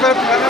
Gracias.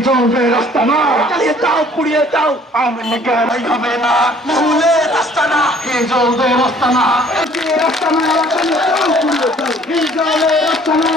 চলবে রাস্তা না। চালিয়ে যাও পুড়িয়ে যাও। আমি লিখে হবে না। ভুলে রাস্তা না। কি চলবে রাস্তা না? কি রাস্তা না চালিয়ে যাও পুড়িয়ে যাও কি চলবে রাস্তা না?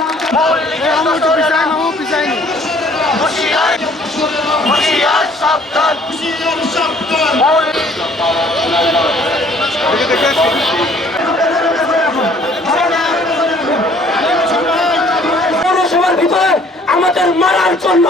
পৌরসভার ভিতরে আমাদের মারার জন্য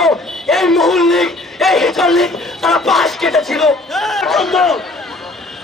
এই মহুল লীগ এই হিজল লীগ তারা পাশ কেটেছিল।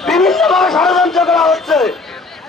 বিভিন্ন ভাবে ষড়যন্ত্র করা হচ্ছে।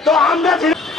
তো আমরা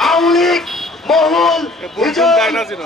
আওয়ামী লীগ মহুল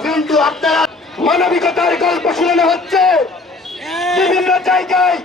কিন্তু আপনারা মানবিকতার গল্প শুনানো হচ্ছে। বিভিন্ন জায়গায়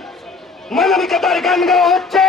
মানবিকতার গান গাওয়া হচ্ছে।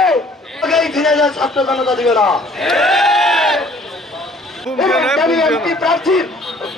যায় ছাত্র জনতা দিবে না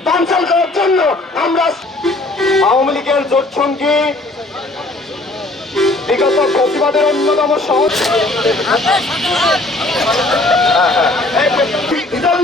বানচাল করার জন্য আমরা আওয়ামী লীগের জোট সঙ্গী বিগত প্রতিবাদের অন্যতম সহজ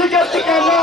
লীগের ঠিকানা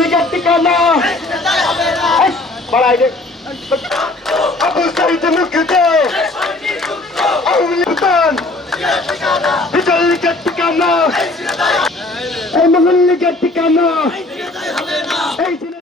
লীগের ঠিকানা বাড়াই দে। আবু সাইদ মুখিতে আওয়ামী